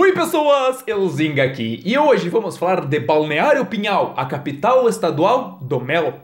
Oi pessoas, Elzinga aqui e hoje vamos falar de Balneário Pinhal, a capital estadual do mel.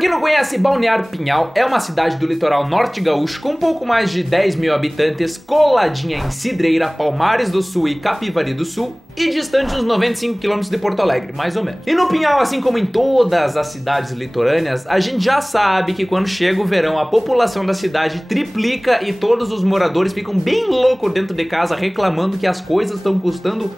Quem não conhece, Balneário Pinhal é uma cidade do litoral norte gaúcho com pouco mais de 10 mil habitantes, coladinha em Cidreira, Palmares do Sul e Capivari do Sul e distante uns 95 quilômetros de Porto Alegre, mais ou menos. E no Pinhal, assim como em todas as cidades litorâneas, a gente já sabe que quando chega o verão, a população da cidade triplica e todos os moradores ficam bem loucos dentro de casa reclamando que as coisas estão custando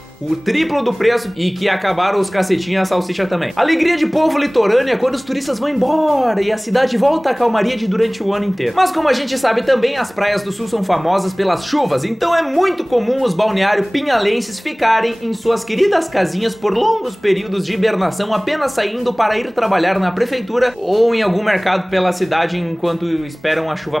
o triplo do preço e que acabaram os cacetinhos e a salsicha também. Alegria de povo litorâneo é quando os turistas vão embora e a cidade volta à calmaria de durante o ano inteiro. Mas como a gente sabe também, as praias do sul são famosas pelas chuvas, então é muito comum os balneários pinhalenses ficarem em suas queridas casinhas por longos períodos de hibernação, apenas saindo para ir trabalhar na prefeitura ou em algum mercado pela cidade enquanto esperam a chuva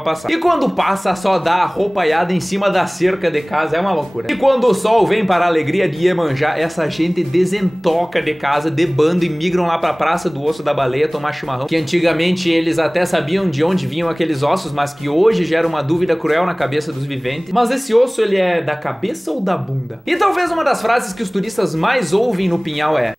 passar. E quando passa, só dá a roupaiada em cima da cerca de casa, é uma loucura. E quando o sol vem para a alegria de Iemanjá, essa gente desentoca de casa, de bando e migram lá pra Praça do Osso da Baleia tomar chimarrão, que antigamente eles até sabiam de onde vinham aqueles ossos, mas que hoje gera uma dúvida cruel na cabeça dos viventes. Mas esse osso, ele é da cabeça ou da bunda? E talvez uma das frases que os turistas mais ouvem no Pinhal é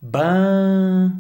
Ban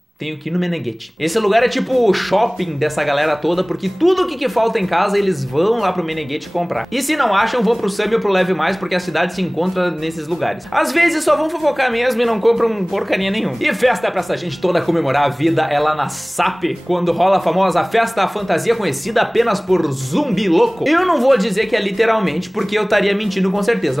tenho que ir no Meneghetti. Esse lugar é tipo o shopping dessa galera toda, porque tudo que, que falta em casa eles vão lá pro Meneghetti comprar. E se não acham, vão pro Sami ou pro Leve Mais, porque a cidade se encontra nesses lugares. Às vezes só vão fofocar mesmo e não compram porcaria nenhuma. E festa pra essa gente toda comemorar a vida é lá na SAP, quando rola a famosa festa a fantasia conhecida apenas por Zumbi Louco. Eu não vou dizer que é literalmente, porque eu estaria mentindo com certeza,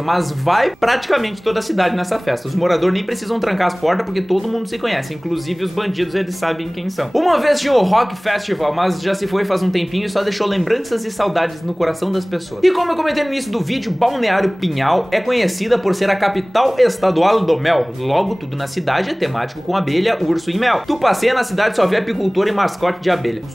mas vai praticamente toda a cidade nessa festa. Os moradores nem precisam trancar as portas, porque todo mundo se conhece, inclusive os bandidos eles sabem quem são. Uma vez tinha o Rock Festival, mas já se foi faz um tempinho e só deixou lembranças e saudades no coração das pessoas. E como eu comentei no início do vídeo, Balneário Pinhal é conhecida por ser a capital estadual do mel. Logo, tudo na cidade é temático com abelha, urso e mel. Tu passeia na cidade só vê apicultor e mascote de abelha. Os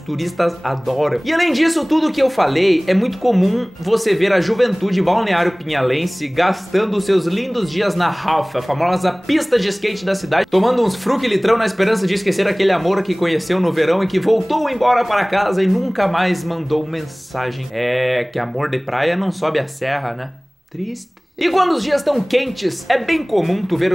turistas adoram. E além disso, tudo que eu falei, é muito comum você ver a juventude balneário pinhalense gastando seus lindos dias na Ralph, a famosa pista de skate da cidade, tomando uns fruque litrão na esperança de esquecer aquele amor que conheceu no verão e que voltou embora para casa e nunca mais mandou mensagem. É que amor de praia não sobe a serra, né? Triste. E quando os dias estão quentes, é bem comum tu ver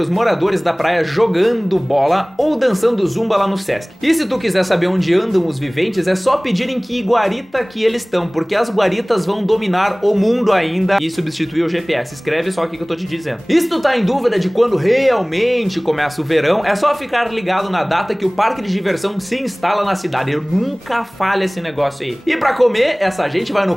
os moradores da praia jogando bola ou dançando zumba lá no Sesc. E se tu quiser saber onde andam os viventes, é só pedir em que guarita que eles estão, porque as guaritas vão dominar o mundo ainda e substituir o GPS. Escreve só aqui que eu tô te dizendo. E se tu tá em dúvida de quando realmente começa o verão, é só ficar ligado na data que o parque de diversão se instala na cidade. Eu nunca falho esse negócio aí. E pra comer, essa gente vai no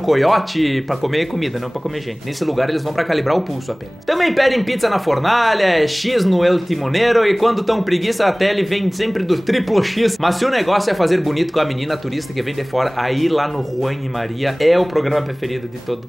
Coyote pra comer comida, não pra comer gente. Nesse lugar eles vão pra calibrar o pulso apenas. Também pedem pizza na fornalha, é X no El Timonero e quando tão preguiça até ele vem sempre do triplo X. Mas se o negócio é fazer bonito com a menina turista que vem de fora, aí lá no Juan e Maria é o programa preferido de todo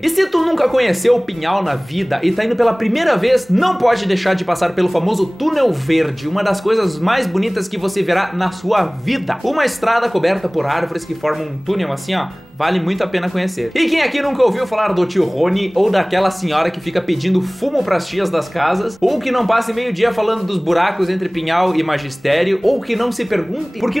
E se tu nunca conheceu o Pinhal na vida e tá indo pela primeira vez, não pode deixar de passar pelo famoso túnel verde, uma das coisas mais bonitas que você verá na sua vida. Uma estrada coberta por árvores que formam um túnel assim, ó, vale muito a pena conhecer. E quem aqui nunca ouviu falar do tio Rony ou daquela senhora que fica pedindo fumo pras tias das casas, ou que não passe meio dia falando dos buracos entre Pinhal e Magistério, ou que não se pergunte por que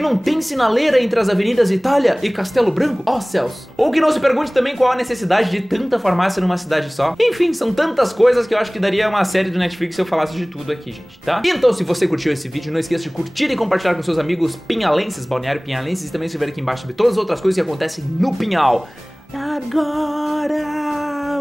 não tem sinaleira entre as avenidas Itália e Castelo Branco? Ó oh, céus! Ou que não se pergunte também qual a necessidade de tanta farmácia numa cidade só. Enfim, são tantas coisas que eu acho que daria uma série do Netflix se eu falasse de tudo aqui, gente, tá? Então, se você curtiu esse vídeo, não esqueça de curtir e compartilhar com seus amigos pinhalenses, balneário pinhalenses, e também se ver aqui embaixo sobre todas as outras coisas que acontecem no Pinhal. Agora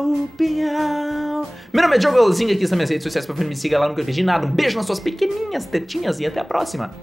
o Pinhal. Meu nome é Diogo Elzinho, aqui são minhas redes sociais pra me siga lá no que eu nada. Um beijo nas suas pequenininhas tetinhas e até a próxima.